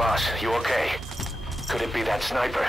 Boss, you okay? Could it be that sniper?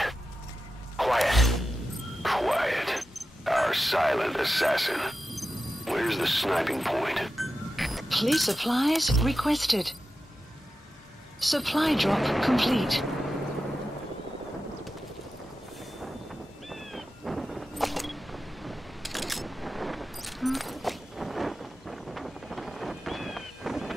Quiet. Quiet. Our silent assassin. Where's the sniping point? Police supplies requested. Supply drop complete.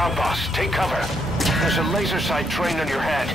Look out, boss. Take cover. There's a laser sight trained on your head.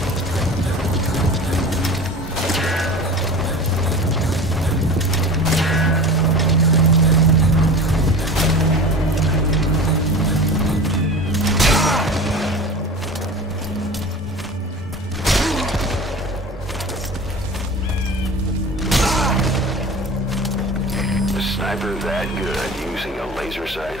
Using a laser sight?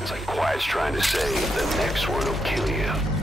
It's like Quiet's trying to say, the next one will kill you.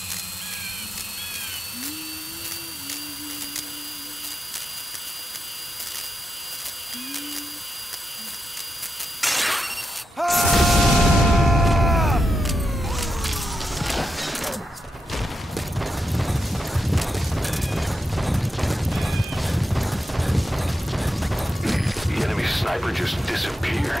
Sniper just disappeared.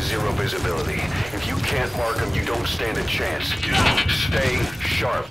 Zero visibility. If you can't mark him, you don't stand a chance. Stay sharp.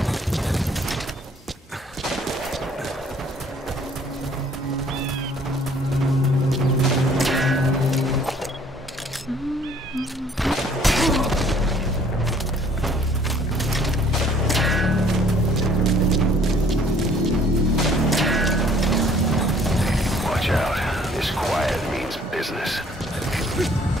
Whew.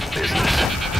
business.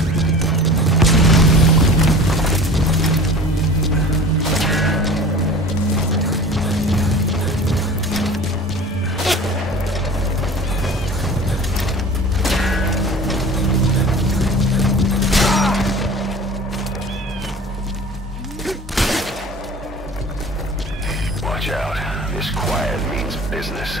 This quiet means business.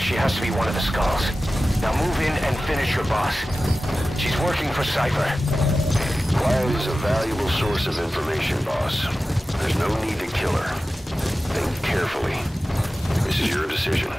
She has to be one of the skulls. Now move in and finish your boss. She's working for Cipher. Quiet is a valuable source of information, boss. There's no need to kill her. Think carefully. This is your decision.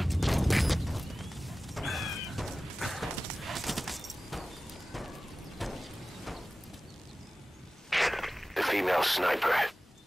The female sniper.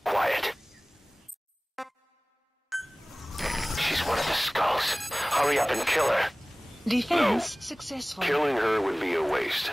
Quiet. She's one of the skulls. Hurry up and kill her. Defense successful. Killing her would be a waste.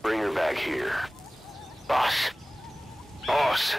Bring her back here. Boss. Boss!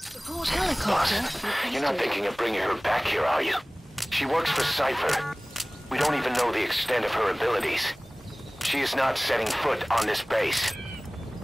Support helicopter. Boss, you're not thinking of bringing her back here, are you? She works for Cipher. We don't even know the extent of her abilities. She is not setting foot on this base.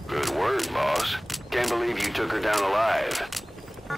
Good word, boss. Can't believe you took her down alive.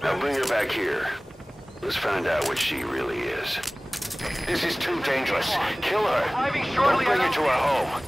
Now bring her back here. Let's find out what she really is. This is too dangerous. Kill her. Don't bring her to our home.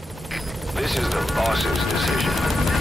This is the boss's decision.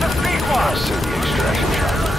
I'll send the extraction chopper.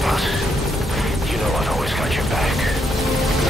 Boss, you know I've always got your back.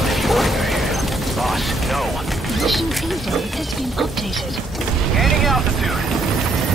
If you bring her here. Boss, no. Mission info has been updated. Gaining altitude.